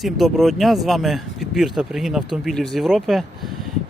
Всім доброго дня! З вами підбір та пригін автомобілів з Європи.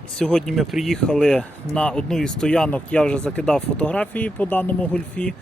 Сьогодні ми приїхали на одну із стоянок. Я вже закидав фотографії по даному гольфі.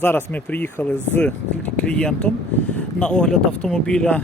Зараз ми приїхали з клієнтом на огляд автомобіля.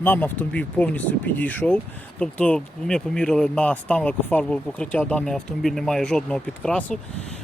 Нам автомобіль повністю підійшов. Тобто ми поміряли на стан лакофарбового покриття. Даний автомобіль не має жодного підкрасу.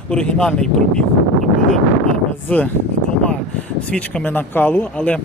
Оригінальний пробіг. Були проблеми з двома свічками накалу, але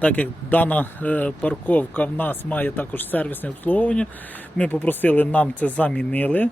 так як дана е, парковка в нас має також сервісне обслуговування, ми попросили нам це замінили.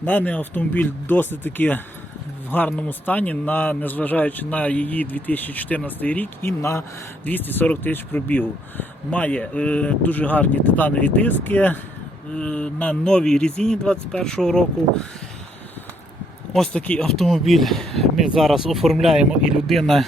Даний автомобіль досить таки в гарному стані, на, незважаючи на її 2014 рік і на 240 тисяч пробігу. Має е, дуже гарні титанові диски е, на новій резині 21 року. Ось такий автомобіль ми зараз оформляємо, і людина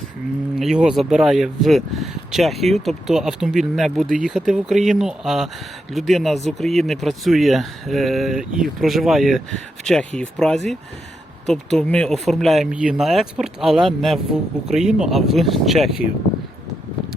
його забирає в Чехію. Тобто автомобіль не буде їхати в Україну, а людина з України працює е, і проживає в Чехії в Празі. Тобто ми оформляємо її на експорт, але не в Україну, а в Чехію.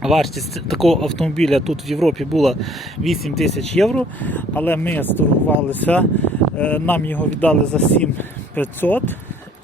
Вартість такого автомобіля тут в Європі була 8 тисяч євро, але ми сторгувалися, нам його віддали за 7500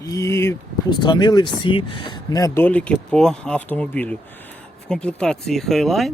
і устранили всі недоліки по автомобілю. В комплектації Highline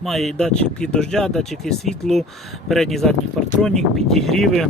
має і датчики дождя, датчики світлу, передній задній партронік, підігріви,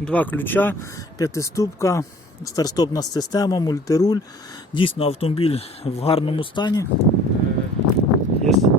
два ключа, п'ятиступка, старстопна система, мультируль. Дійсно автомобіль в гарному стані. Yes.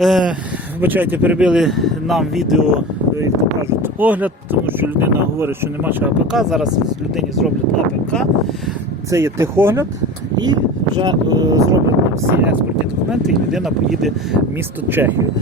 Е, вибачайте, перебили нам відео, як то кажуть, огляд, тому що людина говорить, що нема ще АПК. Зараз людині зроблять АПК. Це є техогляд і вже е, зроблять всі експортні документи, і людина поїде в місто Чехію.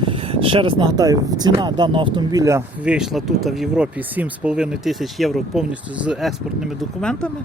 Ще раз нагадаю, ціна даного автомобіля вийшла тут в Європі 7,5 тисяч євро повністю з експортними документами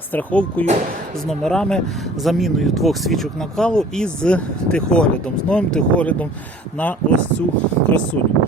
страховкою, з номерами, заміною двох свічок накалу і з тихоглядом, з новим тихоглядом на ось цю красуню.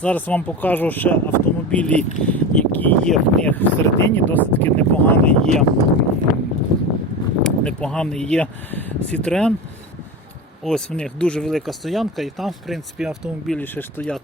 Зараз вам покажу ще автомобілі, які є в них всередині. Досить таки непоганий є, непоганий є Citroen. Ось в них дуже велика стоянка, і там, в принципі, автомобілі ще стоять.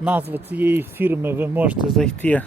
Назва цієї фірми ви можете зайти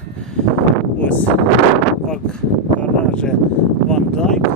ось так гараже Ван Дайк.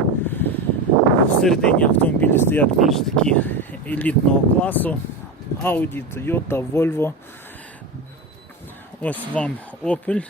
Всередині автомобілі стоять більш такі елітного класу. Audi, Toyota, Volvo. Ось вам Opel.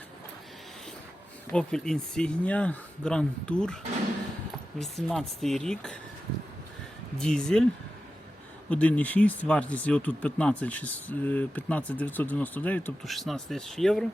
Opel Insignia Grand Tour. 18 рік. Дізель. 1,6, вартість його тут 15 е, 15 999, тобто 16 тисяч євро.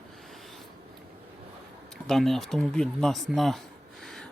Даний автомобіль у нас на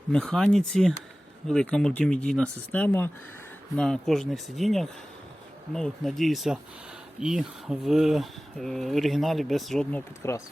механіці, велика мультимедійна система на кожних сидіннях. Ну, Надіюся, і в е, оригіналі без жодного підкрасу.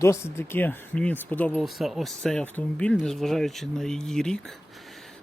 Досить таки мені сподобався ось цей автомобіль, незважаючи на її рік.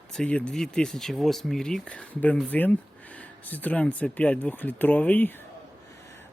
Це є 2008 рік, бензин. Citroen c 5 2-літровий.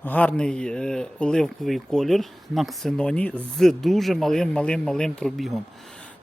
Гарний е, оливковий колір на ксеноні з дуже малим малим малим пробігом.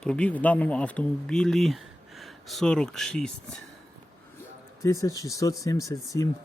Пробіг в даному автомобілі 46 677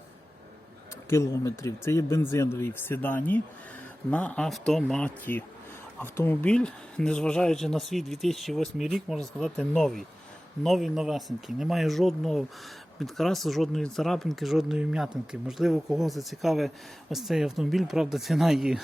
кілометрів. Це є бензиновий в седані на автоматі. Автомобіль, незважаючи на свій 2008 рік, можна сказати, новий. Новий новесенький. Немає жодного підкрасу, жодної царапинки, жодної м'ятинки. Можливо, кого зацікавить ось цей автомобіль. Правда, ціна її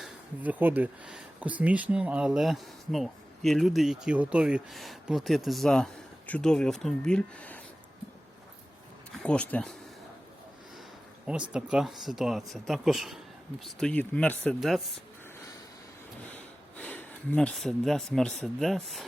виходить космічно, але ну, є люди, які готові платити за чудовий автомобіль. Кошти. Ось така ситуація. Також стоїть Mercedes. Мерседес, Мерседес.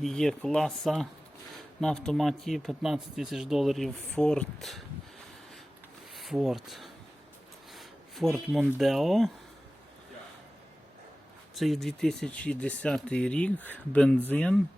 Є класа на автоматі 15 тисяч доларів Ford. Ford. Ford Mondeo. Це є 2010 рік, бензин,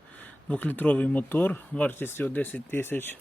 2-літровий мотор, вартість 10 тисяч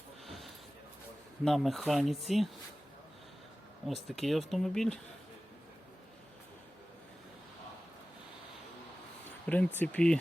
на механіці. Ось такий автомобіль. В принципі,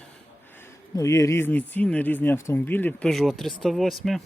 ну, є різні ціни, різні автомобілі. Peugeot 308.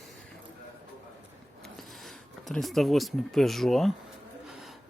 308 Peugeot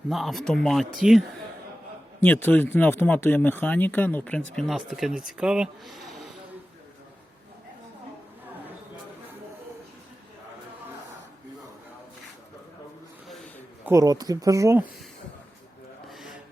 на автоматі. Ні, то на автомату є механіка, ну, в принципі, нас таке не цікаве. Короткий Peugeot.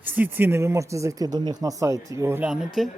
Всі ціни ви можете зайти до них на сайт і оглянути.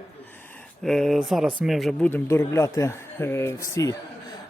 Е, Зараз ми вже будемо доробляти е, всі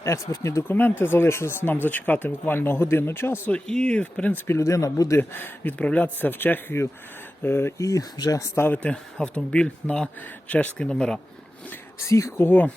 експортні документи. Залишилось нам зачекати буквально годину часу, і в принципі людина буде відправлятися в Чехію е, і вже ставити автомобіль на чешські номера. Всіх, кого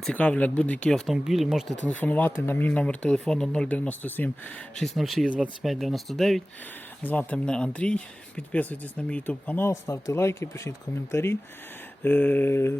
цікавлять будь-які автомобілі, можете телефонувати на мій номер телефону 097 606 25 99. Звати мене Андрій. Підписуйтесь на мій YouTube канал, ставте лайки, пишіть коментарі. Е,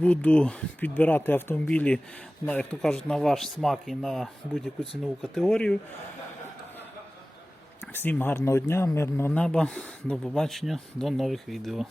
Буду підбирати автомобілі, як то кажуть, на ваш смак і на будь-яку цінову категорію. Всім гарного дня, мирного неба, до побачення, до нових відео.